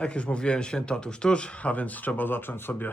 Jak już mówiłem, święta tuż tuż, a więc trzeba zacząć sobie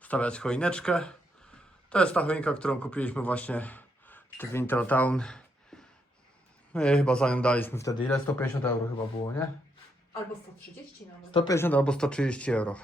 stawiać choineczkę. To jest ta choinka, którą kupiliśmy właśnie w Winter Town. My chyba za nią daliśmy wtedy ile? 150 euro chyba było, nie? Albo 130 nawet. 150 albo 130 euro.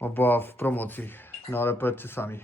Bo była w promocji. No ale powiedzcie sami.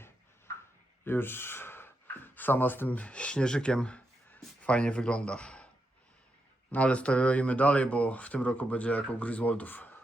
Już sama z tym śnieżykiem fajnie wygląda. No ale stoimy dalej, bo w tym roku będzie jak u Griswoldów.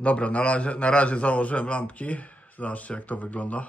Dobra, na razie, na razie założyłem lampki. Zobaczcie jak to wygląda.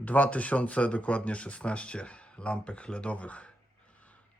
2000 dokładnie 16 lampek LEDowych.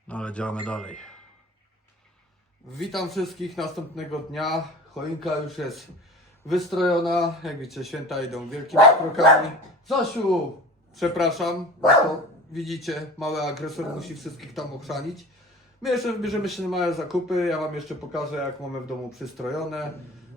No ale działamy dalej. Witam wszystkich następnego dnia. Choinka już jest wystrojona. Jak widzicie, święta idą wielkimi krokami. Zosiu! Przepraszam, to widzicie, mały agresor musi wszystkich tam ochrzanić. My jeszcze wybierzemy się na małe zakupy. Ja Wam jeszcze pokażę, jak mamy w domu przystrojone.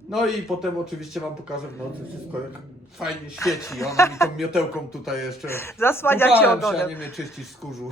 No i potem oczywiście Wam pokażę w nocy wszystko, jak fajnie świeci. Ona mi tą miotełką tutaj jeszcze Zasłania cię Kopałem się, a ogonem. nie mnie czyścisz z kurzu.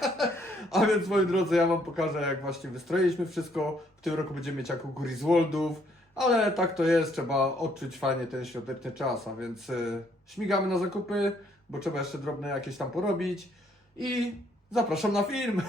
a więc moi drodzy, ja wam pokażę jak właśnie wystroiliśmy wszystko. W tym roku będziemy mieć jak u Griswoldów, ale tak to jest, trzeba odczuć fajnie ten świąteczny czas, a więc y, śmigamy na zakupy, bo trzeba jeszcze drobne jakieś tam porobić i zapraszam na film.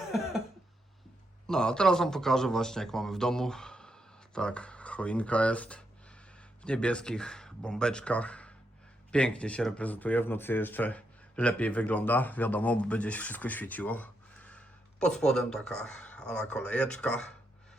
no, a teraz wam pokażę właśnie jak mamy w domu. Tak, choinka jest w niebieskich bombeczkach. Pięknie się reprezentuje, w nocy jeszcze lepiej wygląda. Wiadomo, bo będzie się wszystko świeciło. Pod spodem taka ala kolejeczka.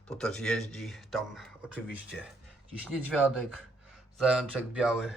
To też jeździ. Tam oczywiście jakiś niedźwiadek, zajączek biały.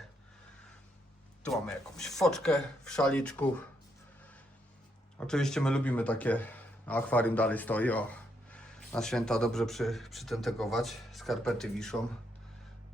Tu mamy jakąś foczkę w szaliczku. Oczywiście my lubimy takie akwarium dalej stoi. O, na święta dobrze przy, przytentegować. Skarpety wiszą.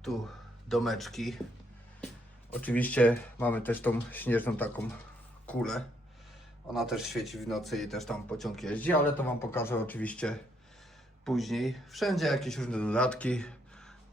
Tu domeczki. Oczywiście mamy też tą śnieżną taką kulę. Ona też świeci w nocy i też tam pociąg jeździ, ale to Wam pokażę oczywiście później. Wszędzie jakieś różne dodatki.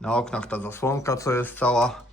Na oknach ta zasłonka, co jest cała,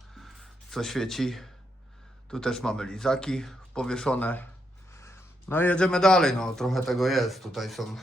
co świeci. Tu też mamy lizaki powieszone. No i jedziemy dalej, no trochę tego jest. Tutaj są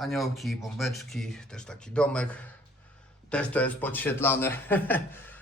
aniołki, bombeczki, też taki domek. Też to jest podświetlane.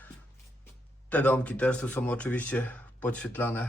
Te domki też tu są oczywiście podświetlane.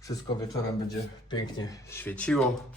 Wszystko wieczorem będzie pięknie świeciło.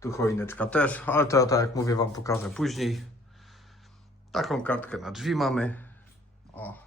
Tu choineczka też, ale to tak jak mówię Wam pokażę później. Taką kartkę na drzwi mamy. O,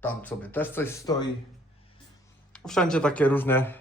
tam sobie też coś stoi. Wszędzie takie różne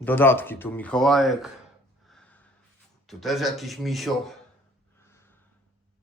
dodatki. Tu Mikołajek. Tu też jakiś misio.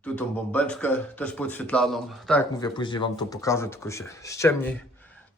Tu tą bombeczkę też podświetlaną. Tak jak mówię, później Wam to pokażę, tylko się ściemni.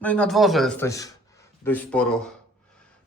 No i na dworze jest też dość sporo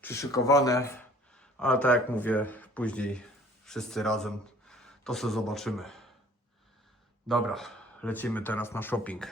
przyszykowane, ale tak jak mówię, później wszyscy razem to sobie zobaczymy. Dobra, lecimy teraz na shopping.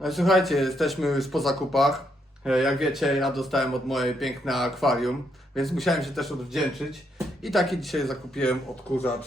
No i słuchajcie, jesteśmy już po zakupach. E, Jak wiecie, ja dostałem od mojej piękne akwarium, więc musiałem się też odwdzięczyć. I taki dzisiaj zakupiłem odkurzacz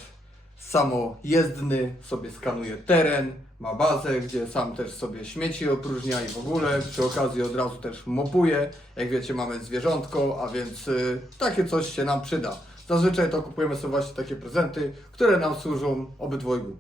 samojezdny, sobie skanuje teren, ma bazę, gdzie sam też sobie śmieci opróżnia i w ogóle. Przy okazji od razu też mopuje. Jak wiecie, mamy zwierzątko, a więc y, takie coś się nam przyda. Zazwyczaj to kupujemy sobie właśnie takie prezenty, które nam służą obydwojgu.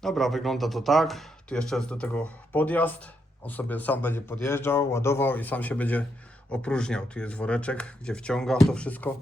Dobra, wygląda to tak. Tu jeszcze jest do tego podjazd. On sobie sam będzie podjeżdżał, ładował i sam się będzie opróżniał. Tu jest woreczek, gdzie wciąga to wszystko.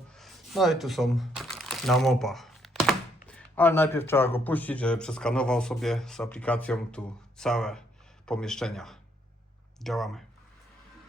No i tu są na mopach. Ale najpierw trzeba go puścić, żeby przeskanował sobie z aplikacją tu całe pomieszczenia. Działamy.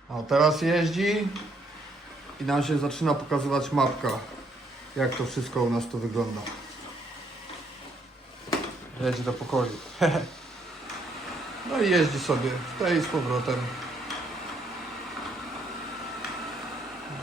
A teraz jeździ i nam się zaczyna pokazywać mapka, jak to wszystko u nas tu wygląda. Jedzie do pokoju. no i jeździ sobie tej z powrotem.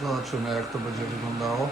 Zobaczymy jak to będzie wyglądało.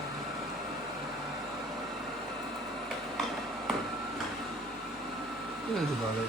Jedzie dalej.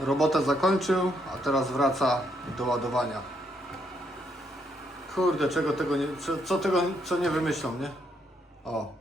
Robotę zakończył, a teraz wraca do ładowania. Kurde, czego tego nie, co, co tego, co nie wymyślą, nie? O,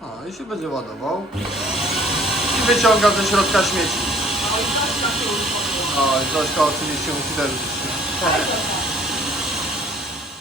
a i się będzie ładował. I wyciąga ze środka śmieci. O, i Zośka oczywiście musi też być.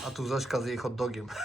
A tu Zośka z jej hot dogiem.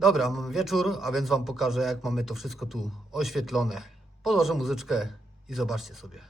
Dobra, mamy wieczór, a więc Wam pokażę, jak mamy to wszystko tu oświetlone. Podłożę muzyczkę i zobaczcie sobie.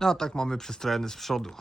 No a tak mamy przystrojony z przodu.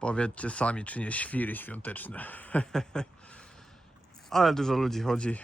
Powiedzcie sami, czy nie świry świąteczne. Ale dużo ludzi chodzi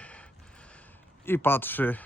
i patrzy,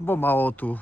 bo mało tu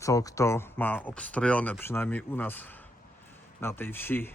co kto ma obstrojone, przynajmniej u nas na tej wsi.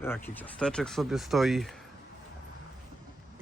Jaki ciasteczek sobie stoi.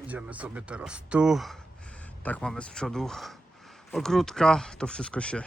Idziemy sobie teraz tu. Tak mamy z przodu ogródka. To wszystko się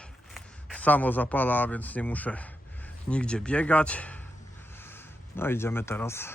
samo zapala, więc nie muszę nigdzie biegać. No idziemy teraz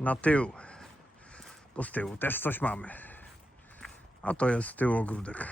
na tył. Bo z tyłu też coś mamy. A to jest tył ogródek.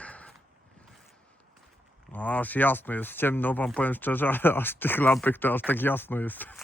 No, aż jasno jest, ciemno wam powiem szczerze, ale aż tych lampek to aż tak jasno jest.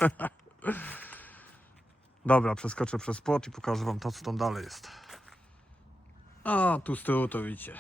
Dobra, przeskoczę przez płot i pokażę wam to, co tam dalej jest. A tu z tyłu to widzicie.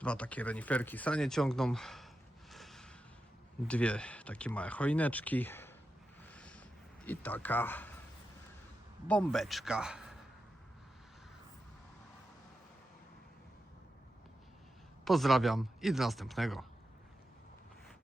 Dwa takie reniferki sanie ciągną. Dwie takie małe choineczki. I taka bombeczka. Pozdrawiam i do następnego.